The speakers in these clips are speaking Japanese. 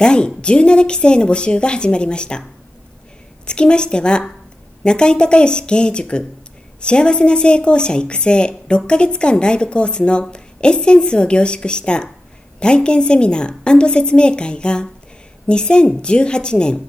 第17期生の募集が始まりましたつきましては中井孝義経営塾幸せな成功者育成6ヶ月間ライブコースのエッセンスを凝縮した体験セミナー説明会が2018年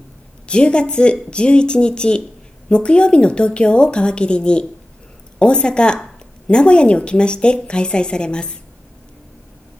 10月11日木曜日の東京を皮切りに大阪、名古屋におきまして開催されます。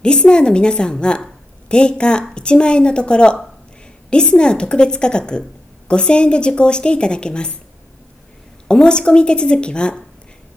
リスナーの皆さんは定価1万円のところリスナー特別価格5000円で受講していただけます。お申し込み手続きは、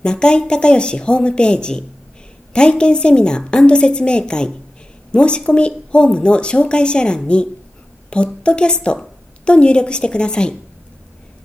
中井隆義ホームページ、体験セミナー説明会、申し込みホームの紹介者欄に、ポッドキャストと入力してください。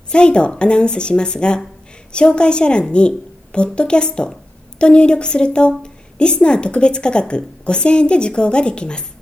再度アナウンスしますが、紹介者欄に、ポッドキャストと入力すると、リスナー特別価格5000円で受講ができます。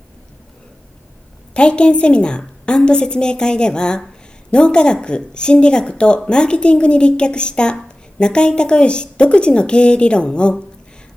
体験セミナー説明会では、脳科学、心理学とマーケティングに立脚した中井隆義独自の経営理論を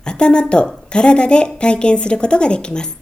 頭と体で体験することができます。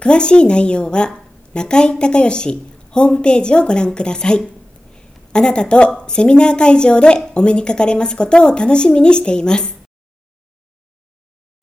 詳しい内容は中井隆義ホームページをご覧ください。あなたとセミナー会場でお目にかかれますことを楽しみにしています。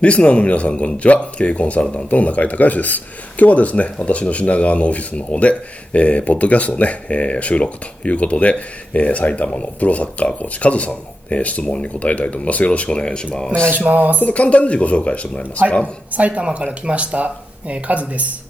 リスナーの皆さん、こんにちは。経営コンサルタントの中井隆義です。今日はですね、私の品川のオフィスの方で、えー、ポッドキャストをね、えー、収録ということで、えー、埼玉のプロサッカーコーチ、カズさんの、えー、質問に答えたいと思います。よろしくお願いします。お願いします。ちょっと簡単に自己紹介してもらえますか？はい、埼玉から来ました、えー、カズです。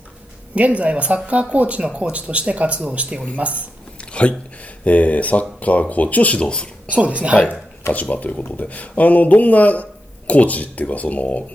現在はサッカーコーチのコーチとして活動しております。はい。えー、サッカーコーチを指導する。そうですね。はい。立場ということで。あの、どんなコーチっていうか、その、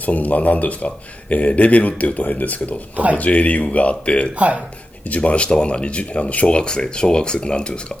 そんな、なんですか、えー、レベルっていうと変ですけど、はい、J リーグがあって、はい、一番下は何？あの小学生、小学生ってなんていうんですか、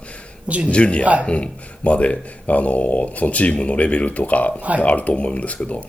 ジュニア、はい、うん、まであのそのチームのレベルとかあると思うんですけど、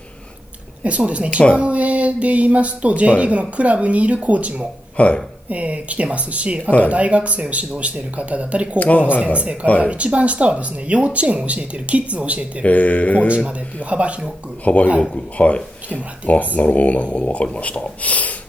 そうですね。一番上で言いますと、J リーグのクラブにいるコーチも、はいえー、来てますし、あとは大学生を指導している方だったり、高校の先生から、一番下はですね、幼稚園を教えている、キッズを教えているコーチまでという幅広く、幅広く、はい。来てもらっています。なるほど、なるほど、わかりました。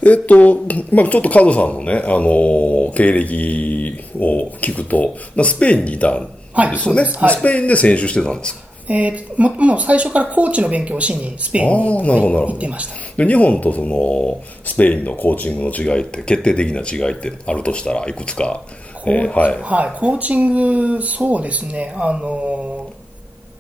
えっと、まあちょっとカズさんのね、あの、経歴を聞くと、スペインにいたんですよね。はい、スペインで選手してたんですか？えー、ももう最初からコーチの勉強をしにスペインに行ってましたで日本とそのスペインのコーチングの違いって決定的な違いってあるとしたらいくつか、えー、はい、はい、コーチングそうですね。あの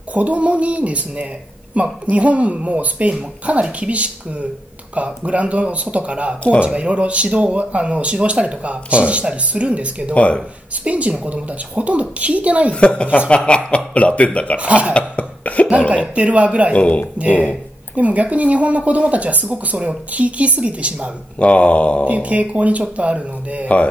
子供にですね、まあ、日本もスペインもかなり厳しくかグラウンドの外からコーチがい。ろいろ指導,、あの指導したりとか指示したりするんですけど、はい、スペイン人の子供たちほとんど聞いてないんですよ。ラテンだから、はい、なんか言ってるわぐらいで、でも逆に日本の子供たちはすごくそれを聞きすぎてしまう。っていう傾向にちょっとあるので、は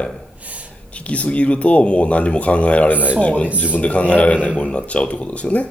い、聞きすぎるともう何も考えられない、ね、自分で考えられない子になっちゃうということですよね、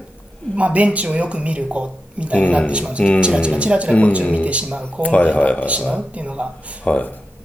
まあ、ベンチをよく見る子みたいになってしまうんですけど、チラチラチラチラこっちを見てしまう、こうになってしまうっていうのが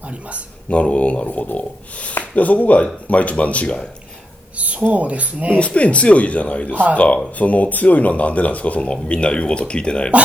あります。なるほど、なるほど。でそこが、まあ、一番違い。そうですね。スペイン強いじゃないですか。はい、その強いのはなんでなんですか？そのみんな言うこと聞いてないの。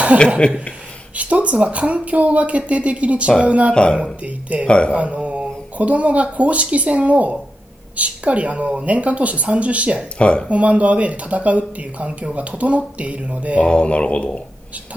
一つは環境が決定的に違うなと思っていて、あの、子供が公式戦をしっかりあの年間通して30試合、はい、ホームアンドアウェーで戦うっていう環境が整っているのであなるほど。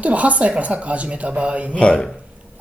例えば8歳からサッカー始めた場合に、はい、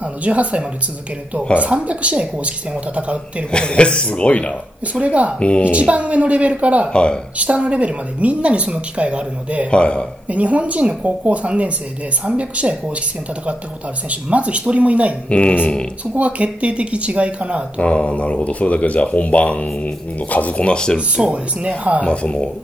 あの18歳まで続けると、300試合公式戦を戦っていることで、す。ごいな。それが一番上のレベルから下のレベルまでみんなにその機会があるので,、はいはい、で日本人の高校3年生で300試合公式戦戦ったことある選手まず1人もいないんです、そこが決定的違いかなと。あなるほど。それだけじゃあ本番の数こなしてるっていう。そうですね。はい、まあその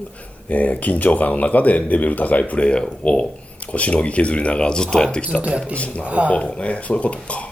えー、緊張感の中でレベル高いプレーをこうしのぎ削りながらずっとやってきたと。いうことです、なるほどね、はい、そういうことか。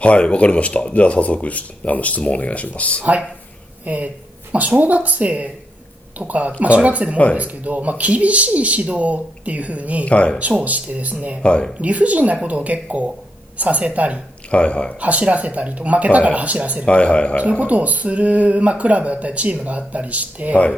はいわかりました。じゃあ早速あの質問お願いします。はい、えーまあ、小学生とか、まあ、中学生でも多いんですけど、はい、まあ、厳しい指導っていうふうに称してですね、はい、理不尽なことを結構させたり、はいはい、走らせたりと負けたから走らせるとか、そういうことをする、まあ、クラブだったりチームがあったりして、はい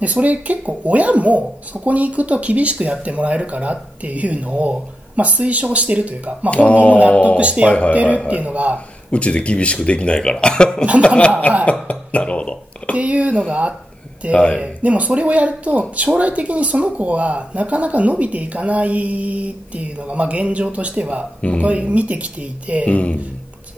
でそれ結構親もそこに行くと厳しくやってもらえるからっていうのを、まあ、推奨してるというか、まあ、本人も納得してやってるっていうのが、うちで厳しくできないから。まあまあ、はい、なるほど。っていうのがあって、はい、でもそれをやると将来的にその子はなかなか伸びていかないっていうのが、まあ、現状としては僕は見てきていて、うんうん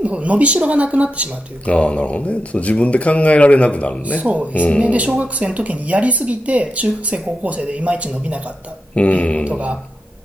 伸びしろがなくなってしまうというか。ああなるほどね。そう自分で考えられなくなるね。そうですね、うん、で小学生の時にやりすぎて中学生高校生でいまいち伸びなかった。っていうことが、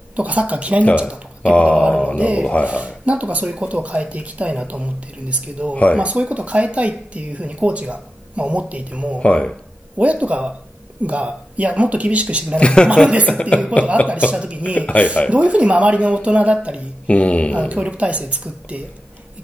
うん、とかサッカー嫌いになっちゃったとかっていうことがあるので、はいはい、なんとかそういうことを変えていきたいなと思っているんですけど、はい、まあ、そういうことを変えたいっていうふうにコーチが、まあ、思っていても、はい、親とかがいやもっと厳しくしてくれないと困るんですっていうことがあったりした時に はい、どういうふうに周りの大人だったり、うん、あの協力体制作ってい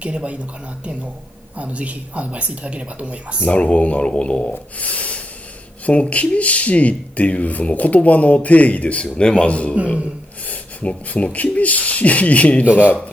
ければいいのかなっていうのをあのぜひアドバイスいただければと思います。なるほどなるほど。その厳しいっていうその言葉の定義ですよねまず、うん、そのその厳しいのが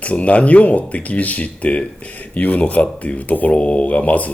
その何をもって厳しいっていうのかっていうところがまず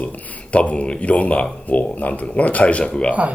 多分いろんなこうなんていうのかな解釈が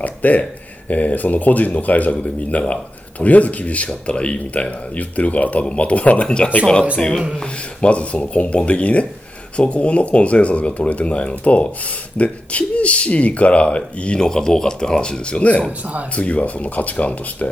あって、はい、えー、その個人の解釈でみんながとりあえず厳しかったらいいみたいな言ってるから多分まとまらないんじゃないかなっていう、ね。うん、まずその根本的にね。そこのコンセンサスが取れてないのとで厳しいからいいのかどうかって話ですよね、はい、次はその価値観として。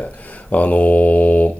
あのー、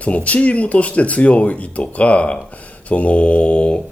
そのチームとして強いとかその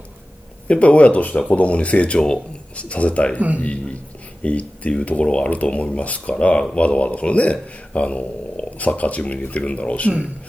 やっぱり親としては子供に成長させたい、うんいいっていうところはあると思いますからわざわざそれねあのサッカーチームに入れてるんだろうし、うん、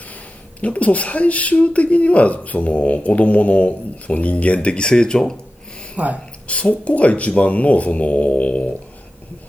やっぱその最終的にはその子供のその人間的成長、はい、そこが一番のその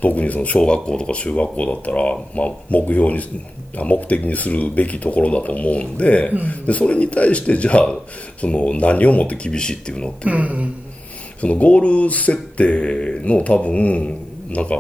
特にその小学校とか中学校だったら、まあ、目標に目的にするべきところだと思うんでうん、でそれに対してじゃあその何をもって厳しいっていうのっていう、うん、そのゴール設定の多分なんか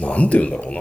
なんて言うんだろうな、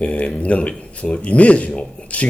えー、みんなのそのイメージの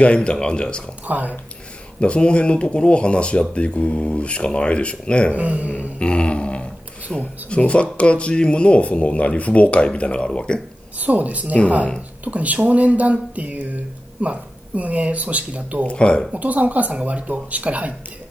違いみたいなのがあるんじゃないですか。はい。だその辺のところを話し合っていくしかないでしょうね。うん。うん、そうです、ね、そのサッカーチームのその何父母会みたいなのがあるわけ？そうですね、うん、はい。特に少年団っていう、まあ、運営組織だと、はい、お父さんお母さんが割としっかり入って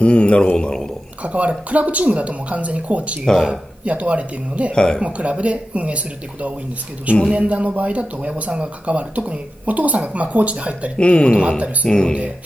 うん、なるほどなるほど。関わるクラブチームだともう完全にコーチが雇われているので、はい、もうクラブで運営するっていうことが多いんですけど、少年団の場合だと親御さんが関わる特にお父さんがまあコーチで入ったりっていうこともあったりするので、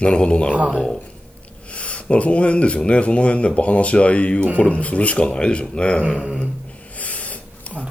うん、なるほどなるほど、はい、だからその辺ですよね。その辺でやっぱ話し合いをこれもするしかないでしょうね、うん。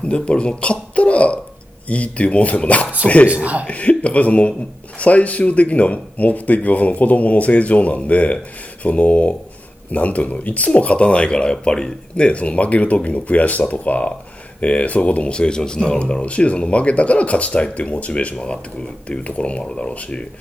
うん、でやっぱりその勝ったらいいっていうものでもなくて、はい、やっぱりその最終的な目的はその子供の成長なんでそのなんていうのいつも勝たないからやっぱりねその負ける時の悔しさとか、えー、そういうことも成長につながるんだろうし、うん、その負けたから勝ちたいっていうモチベーションが上がってくるっていうところもあるだろうし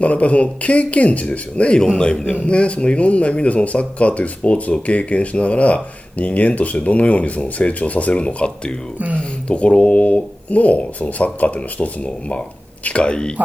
だからやっぱりその経験値ですよねいろんな意味でもね、うんうん、そのいろんな意味でそのサッカーというスポーツを経験しながら人間としてどのようにその成長させるのかっていうところのそのサッカーっていうのは一つのまあ機会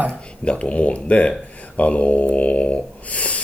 だと思うんで、はい、あのー、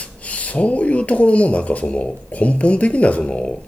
そういうところのなんかその根本的なその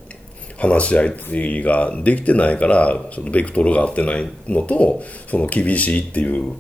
話し合いができてないからちょっとベクトルが合ってないのとその厳しいっていう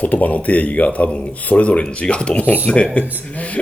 言葉の定義が多分それぞれに違うと思うんで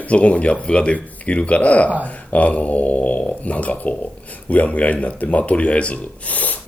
そ、ね、このギャップができるから、はい、あのー、なんかこううやむやになってまあとりあえず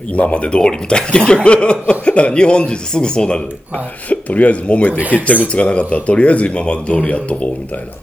今まで通りみたいな。結局なんか日本人すぐそうなる、はい、とりあえず揉めて決着つかなかったらとりあえず今まで通りやっとこうみたいな。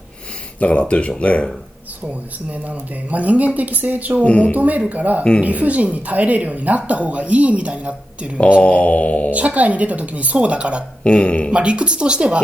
なんかなってるでしょうね。そうですね。なので、まあ、人間的成長を求めるから、うん、理不尽に耐えれるようになった方がいいみたいになってるんですよね、社会に出た時にそうだから、う。ん、まあ、理屈としては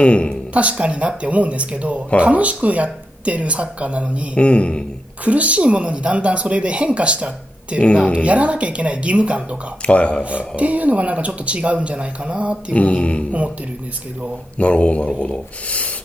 確かになって思うんですけど、はい、楽しくやってるサッカーなのに、苦しいものにだんだんそれで変化したっていうのが、やらなきゃいけない義務感とか、っていうのがなんかちょっと違うんじゃないかなっていうふうに思ってるんですけど、なるほどなるほど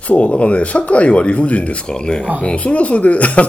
そうだからね社会は理不尽ですからね、はい、うん、それはそれ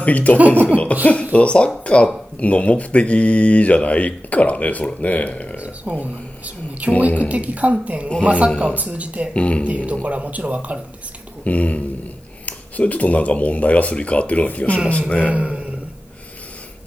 で いいと思うんですけど。ただサッカーの目的じゃないからねそれね。そうなんですよね。教育的観点を、うん、まあ、サッカーを通じてっていうところはもちろんわかるんですけど、うん、それちょっとなんか問題がすり替わってるような気がしますね、うん。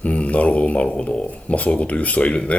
うん、なるほど、なるほど。まあそういうこと言う人がいるね。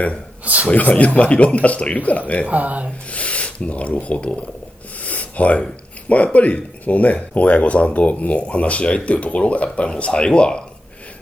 まあ、今、まあ、いろんな人いるからね。はい。なるほど。はい。まあやっぱり、そのね、親御さんとの話し合いっていうところが、やっぱりもう最後は、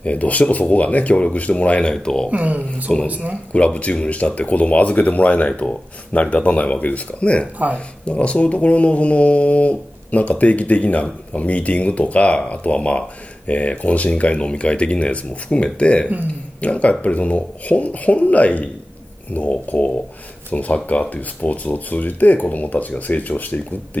えー、どうしてもそこがね、協力してもらえないと、うん、その、クラブチームにしたって子供預けてもらえないと成り立たないわけですからね。はい。だからそういうところの、その、なんか定期的なミーティングとか、あとはまあ、えー、懇親会飲み会的なやつも含めて、うん、なんかやっぱりその本本来のこうそのサッカーというスポーツを通じて子どもたちが成長していくって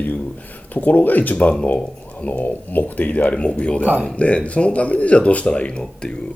いうところが一番のあの目的であり目標であるんで、はい、そのためにじゃあどうしたらいいのっていう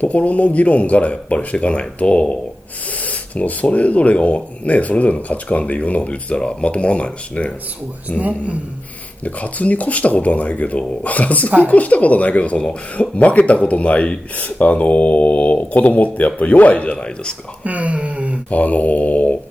ところの議論からやっぱりしていかないとそのそれぞれが、ね、それぞれの価値観でいろんなこと言ってたらまとまらないですね。そうですね、うんで勝つに越したことはないけど勝つに越したことはないけど、はい、その負けたことないあの子供ってやっぱ弱いじゃないですか。あの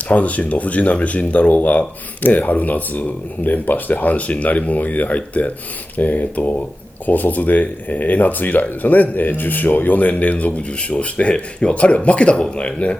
阪神の藤浪晋太郎が、ね、春夏連覇して阪神成り物入りで入って、えーと、高卒で、えー、江夏以来ですよね、えー、10勝、4年連続10勝して、要は彼は負けたことないよね。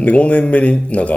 で、5年目になんか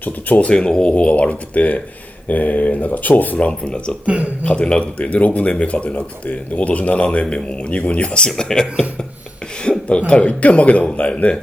ちょっと調整の方法が悪くて、えー、なんか超スランプになっちゃって、勝てなくて、で、6年目勝てなくて、で、今年7年目ももう2軍にいますよね。だから彼は一回負けたことないよね。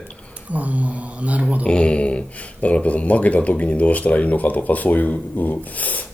ああ、なるほど。うん。だからやっぱその負けた時にどうしたらいいのかとか、そういう、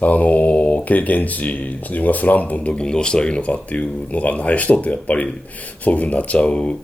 あのー、経験値、自分がスランプの時にどうしたらいいのかっていうのがない人ってやっぱりそういうふうになっちゃう。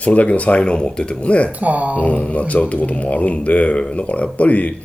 それだけの才能を持っててもね、うん、なっちゃうってこともあるんで、だからやっぱり、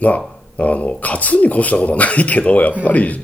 まあ、あの、勝つに越したことはないけど、やっぱり、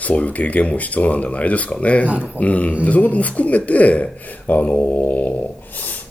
そういう経験も必要なんじゃないですかね。うん。で、そういうことも含めて、あの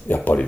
ー、やっぱり、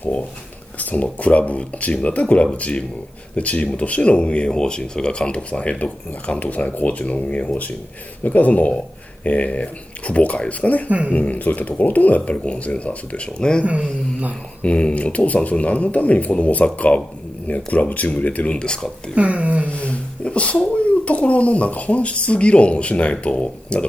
こう、そのクラブチームだったらクラブチーム、でチームとしての運営方針、それから監督さん、ヘッド、監督さん、コーチの運営方針、それからその、えー、父母会ですかね、うん、うん、そういったところともやっぱりコンセンサスでしょうね。うん、なるほど。うん、お父さん、それ何のために子供サッカーね、クラブチーム入れてるんですかっていう,、やっぱそういうところのなんか本質議論をしないとなんか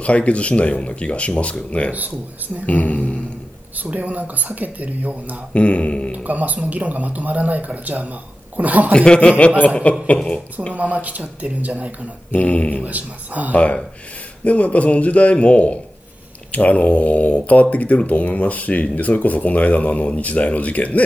解決しないような気がしますけどね。そうですね。うん。それをなんか避けてるような、うん、とか、まあ、その議論がまとまらないからじゃあまあこのままでまさに そのまま来ちゃってるんじゃないかなっていう気がします、はい、はい、でもやっぱその時代もあのー、変わってきてると思いますしでそれこそこの間のあの日大の事件ね、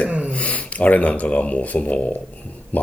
うん、あれなんかがもうそのま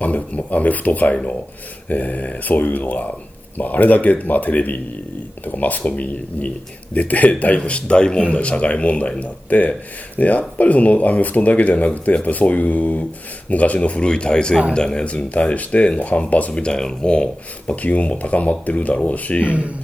あ、アメアメフト界の、えー、そういうのが、まあ、あれだけ、まあ、テレビとかマスコミに出て 大大問題、社会問題になってでやっぱりそのアメフトだけじゃなくてやっぱりそういう昔の古い体制みたいなやつに対しての反発みたいなのも、まあ、機運も高まってるだろうし、うん、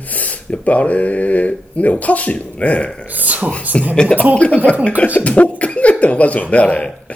やっぱりあれ、ね、おかしいよね。そうですね。どう考えてもおかしい。どう考えてもおかしいよね、あれ。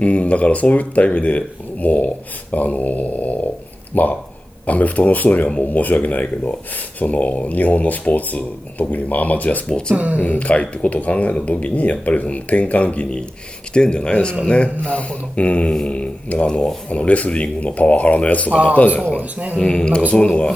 うん、だからそういった意味でもう、あのー、まあ、アメフトの人にはもう申し訳ないけど、その日本のスポーツ、特にまあアマチュアスポーツ界ってことを考えたときに、やっぱりその転換期に来てんじゃないですかね。うん、なるほど。うん。だからあの、あのレスリングのパワハラのやつとかもあったじゃないですか。そうですね。うん。だからそういうのが、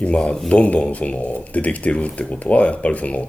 今、どんどんその出てきてるってことは、やっぱりその、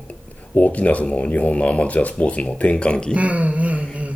大きなその日本のアマチュアスポーツの転換期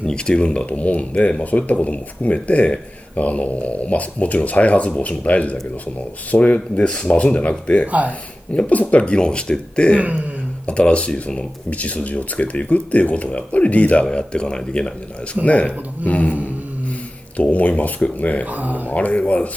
に来てるんだと思うんで、まあそういったことも含めて、あのまあ、もちろん再発防止も大事だけどそのそれで済ますんじゃなくて、はい、やっぱそこから議論していって、新しいその道筋をつけていくっていうことをやっぱりリーダーがやっていかないといけないんじゃないですかね。うんと思いますけどね、あれは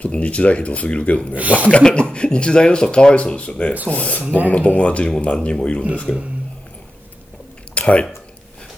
ちょっと日大ひどすぎるけどね、日大の人かわいそうですよね、ね。僕の友達にも何人もいるんですけど。はい。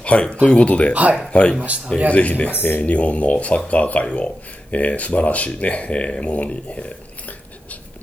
はい、ということで、はい、はい、えー、ぜひね、えー、日本のサッカー界を、えー、素晴らしいね、えー、ものに、え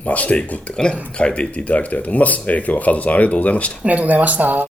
ー、まあ、していくっていうかね、変えていっていただきたいと思います。えー、今日はカズさんありがとうございました。ありがとうございました。